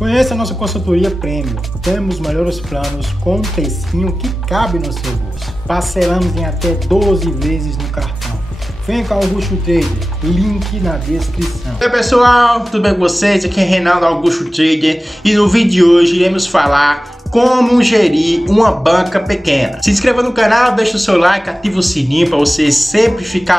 Conheça a nossa consultoria Premium. Temos melhores planos com um precinho que cabe no seu bolso. Parcelamos em até 12 vezes no cartão. Vem cá, Augusto Trader, link na descrição. Oi pessoal, tudo bem com vocês? Aqui é Reinaldo Augusto Trader e no vídeo de hoje iremos falar como gerir uma banca pequena. Se inscreva no canal, deixa o seu like, ativa o sininho para você sempre ficar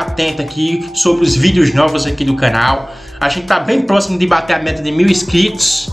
atento aqui sobre os vídeos novos aqui do canal. A gente tá bem próximo de bater a meta de mil inscritos.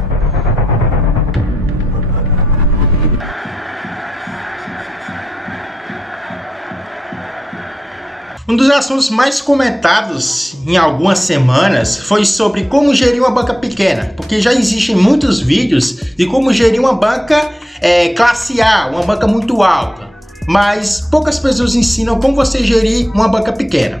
Um dos assuntos mais comentados em algumas semanas foi sobre como gerir uma banca pequena, porque já existem muitos vídeos de como gerir uma banca é, classe A, uma banca muito alta, mas poucas pessoas ensinam como você gerir uma banca pequena.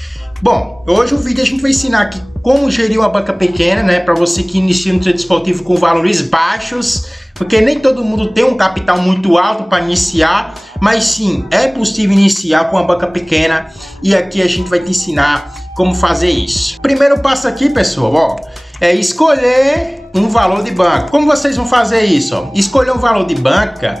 Bom, hoje o vídeo a gente vai ensinar aqui como gerir uma banca pequena, né, para você que inicia no trade esportivo com valores baixos, porque nem todo mundo tem um capital muito alto para iniciar mas sim, é possível iniciar com uma banca pequena e aqui a gente vai te ensinar como fazer isso. Primeiro passo aqui, pessoal, ó, é escolher um valor de banca. Como vocês vão fazer isso? Ó? Escolher um valor de banca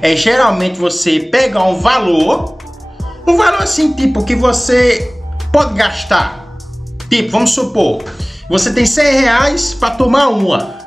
é geralmente você pegar um valor, um valor assim, tipo, que você pode gastar. Tipo, vamos supor, você tem 100 reais para tomar uma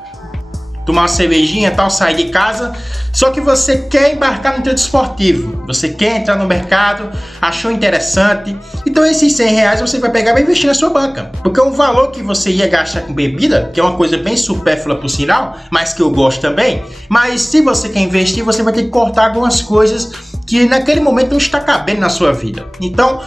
tomar uma cervejinha tal, sair de casa. Só que você quer embarcar no trade esportivo, você quer entrar no mercado, achou interessante. Então esses 100 reais você vai pegar e investir na sua banca. Porque o valor que você ia gastar com bebida, que é uma coisa bem supérflua por sinal, mas que eu gosto também. Mas se você quer investir, você vai ter que cortar algumas coisas que naquele momento não está cabendo na sua vida. Então,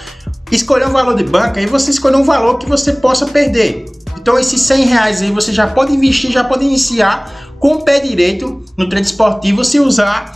escolher um valor de banca e você escolher um valor que você possa perder. Então esses 100 reais aí você já pode investir, já pode iniciar com o pé direito no trade esportivo se usar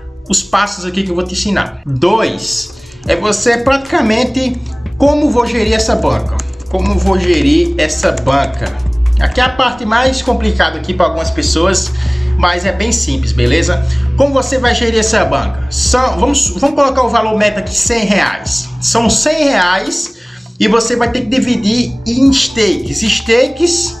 os passos aqui que eu vou te ensinar. Dois, é você praticamente como vou gerir essa banca. Como vou gerir essa banca. Aqui é a parte mais complicada aqui para algumas pessoas, mas é bem simples, beleza? Como você vai gerir essa banca? São, vamos, vamos colocar o valor meta aqui 100 reais. São 100 reais e você vai ter que dividir em stakes. Stakes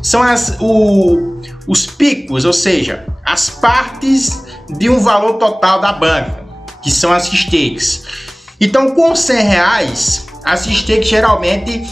são as, o, os picos, ou seja, as partes de um valor total da banca, que são as stakes. Então, com 100 reais, as stakes geralmente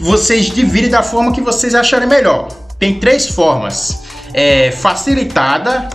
vocês dividem da forma que vocês acharem melhor. Tem três formas: é, facilitada,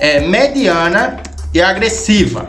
é, mediana e agressiva.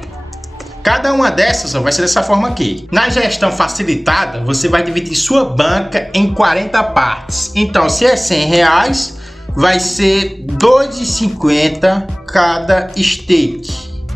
Cada uma dessas ó, vai ser dessa forma aqui. Na gestão facilitada, você vai dividir sua banca em 40 partes. Então, se é 100 reais, vai ser 2,50 cada stake,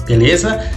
beleza?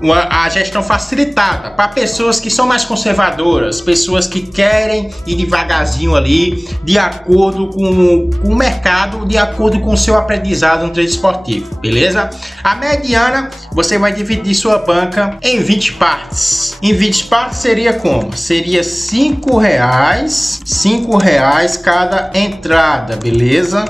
Uma, a gestão facilitada para pessoas que são mais conservadoras, pessoas que querem ir devagarzinho ali, de acordo com, com o mercado, de acordo com o seu aprendizado no trade esportivo, beleza? A mediana, você vai dividir sua banca em 20 partes. Em 20 partes seria como? Seria 5 reais, 5 reais cada entrada, beleza?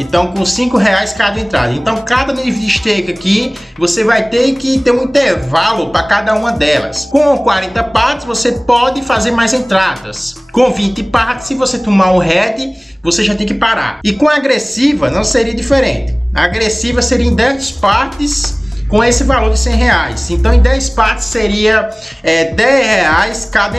Então, com 5 reais cada entrada. Então, cada nível de stake aqui, você vai ter que ter um intervalo para cada uma delas. Com 40 partes, você pode fazer mais entradas. Com 20 partes, se você tomar um head, você já tem que parar. E com agressiva, não seria diferente. A agressiva seria em 10 partes com esse valor de 100 reais. Então, em 10 partes seria é, 10 reais cada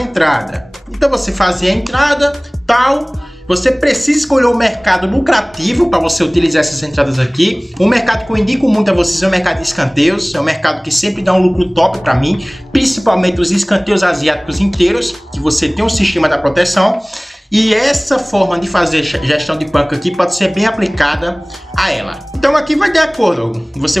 entrada. Então, você fazia a entrada, tal você precisa escolher um mercado lucrativo para você utilizar essas entradas aqui. Um mercado que eu indico muito a vocês é o mercado de escanteios. É um mercado que sempre dá um lucro top para mim, principalmente os escanteios asiáticos inteiros, que você tem um sistema da proteção. E essa forma de fazer gestão de banco aqui pode ser bem aplicada a ela. Então aqui vai de acordo, você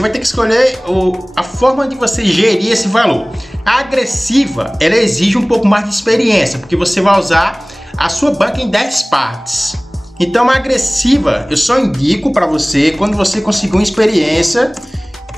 vai ter que escolher o, a forma de você gerir esse valor. A agressiva, ela exige um pouco mais de experiência, porque você vai usar a sua banca em 10 partes. Então, a agressiva, eu só indico para você quando você conseguir uma experiência,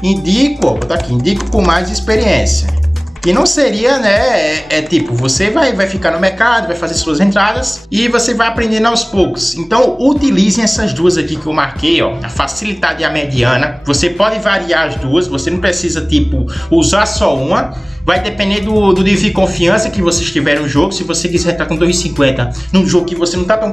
indico, tá aqui, indico com mais experiência. E não seria, né, é, é, tipo, você vai, vai ficar no mercado, vai fazer suas entradas e você vai aprendendo aos poucos. Então, utilizem essas duas aqui que eu marquei, ó, a facilidade e a mediana. Você pode variar as duas, você não precisa, tipo, usar só uma Vai depender do, do nível de confiança que vocês tiverem no jogo. Se você quiser estar com 2,50 num jogo que você não está tão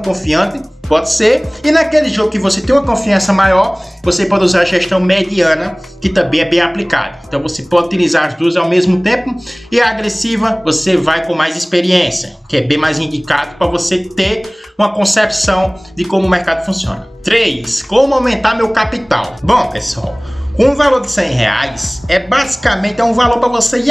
confiante, Pode ser. E naquele jogo que você tem uma confiança maior, você pode usar a gestão mediana, que também é bem aplicada. Então você pode utilizar as duas ao mesmo tempo. E a agressiva, você vai com mais experiência, que é bem mais indicado para você ter uma concepção de como o mercado funciona. 3. Como aumentar meu capital? Bom, pessoal, com um valor de 100 reais, é basicamente é um valor para você ir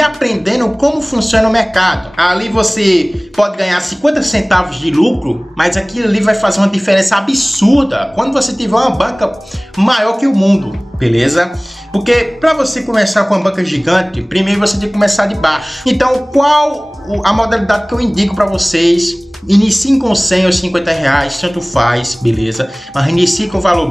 aprendendo como funciona o mercado. Ali você pode ganhar 50 centavos de lucro, mas aquilo ali vai fazer uma diferença absurda quando você tiver uma banca maior que o mundo, beleza? Porque para você começar com uma banca gigante, primeiro você tem que começar de baixo. Então, qual a modalidade que eu indico para vocês Inicie com 100 ou 50 reais, tanto faz, beleza? Mas inicie com valor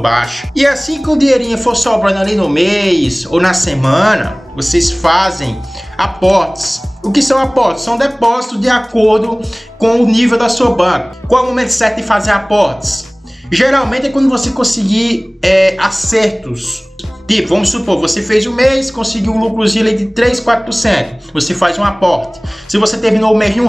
baixo. E assim que o dinheirinho for sobrando ali no mês ou na semana, vocês fazem aportes. O que são aportes? São depósitos de acordo com o nível da sua banca. Qual é o momento certo de fazer aportes? Geralmente é quando você conseguir é, acertos Tipo, vamos supor, você fez um mês, conseguiu um lucrozinho de 3, 4%. Você faz um aporte. Se você terminou o mês em um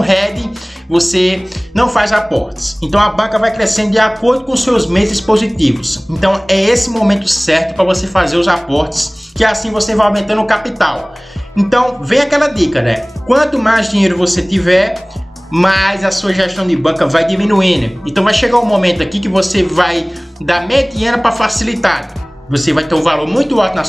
head, você não faz aportes. Então a banca vai crescendo de acordo com seus meses positivos. Então é esse momento certo para você fazer os aportes, que assim você vai aumentando o capital. Então vem aquela dica, né? Quanto mais dinheiro você tiver, mais a sua gestão de banca vai diminuindo. Então vai chegar um momento aqui que você vai da mediana para facilitada. Você vai ter um valor muito alto nas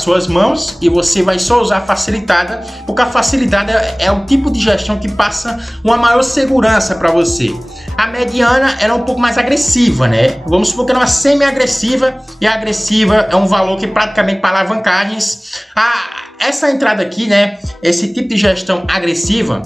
suas mãos e você vai só usar facilitada, porque a facilitada é, o tipo de gestão que passa uma maior segurança para você. A mediana era é um pouco mais agressiva, né? Vamos supor que era uma semi-agressiva e a agressiva é um valor que praticamente para alavancagens. Ah, essa entrada aqui, né? Esse tipo de gestão agressiva,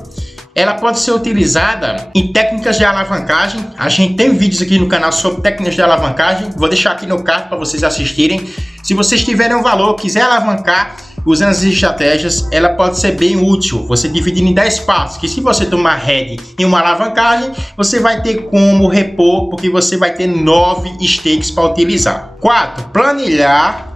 ela pode ser utilizada em técnicas de alavancagem. A gente tem vídeos aqui no canal sobre técnicas de alavancagem. Vou deixar aqui no card para vocês assistirem. Se vocês tiverem um valor, quiser alavancar usando as estratégias, ela pode ser bem útil. Você dividir em 10 passos, que se você tomar head em uma alavancagem, você vai ter como repor, porque você vai ter 9 stakes para utilizar. 4. Planilhar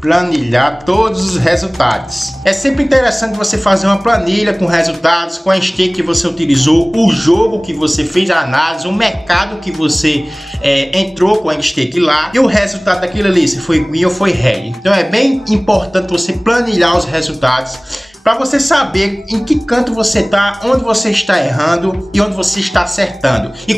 planilhar todos os resultados. É sempre interessante você fazer uma planilha com resultados, com a stake que você utilizou, o jogo que você fez a análise, o mercado que você é, entrou com a stake lá e o resultado daquilo ali, se foi green ou foi red. Então é bem importante você planilhar os resultados para você saber em que canto você está, onde você está errando e onde você está acertando. E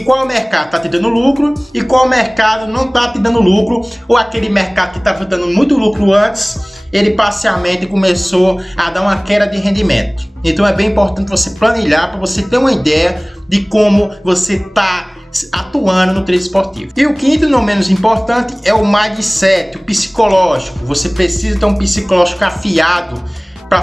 qual mercado está te dando lucro e qual mercado não está te dando lucro, ou aquele mercado que estava dando muito lucro antes, ele parcialmente começou a dar uma queda de rendimento. Então é bem importante você planilhar para você ter uma ideia de como você está atuando no trade esportivo. E o quinto, não menos importante, é o mindset, o psicológico. Você precisa ter um psicológico afiado para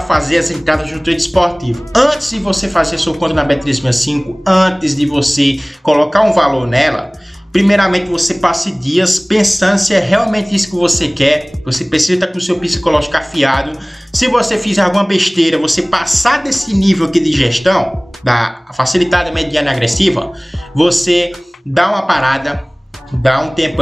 fazer as entradas no trade esportivo. Antes de você fazer sua conta na Bet365, antes de você colocar um valor nela, primeiramente você passe dias pensando se é realmente isso que você quer. Você precisa estar com o seu psicológico afiado. Se você fizer alguma besteira, você passar desse nível aqui de gestão, da facilitada, mediana agressiva, você dá uma parada, dá um tempo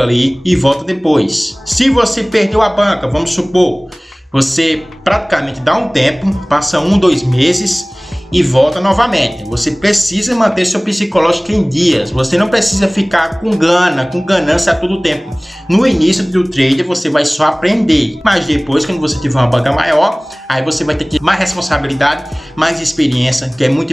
ali e volta depois. Se você perdeu a banca, vamos supor, você praticamente dá um tempo, passa um, dois meses e volta novamente. Você precisa manter seu psicológico em dias. Você não precisa ficar com gana, com ganância a todo tempo. No início do trade você vai só aprender, mas depois quando você tiver uma banca maior, aí você vai ter que mais responsabilidade, mais experiência, que é muito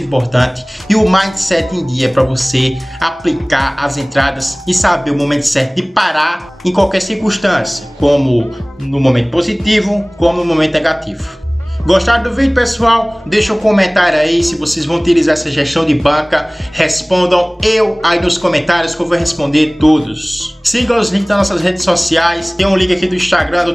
importante, e o mindset em dia para você aplicar as entradas e saber o momento certo de parar em qualquer circunstância, como no momento positivo, como no momento negativo. Gostaram do vídeo, pessoal? Deixa um comentário aí se vocês vão utilizar essa gestão de banca. Respondam eu aí nos comentários que eu vou responder todos. Siga os links das nossas redes sociais. Tem um link aqui do Instagram, do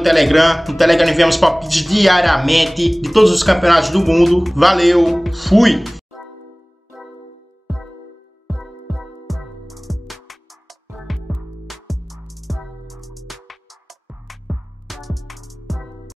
Telegram. No Telegram enviamos palpites diariamente de todos os campeonatos do mundo. Valeu, fui!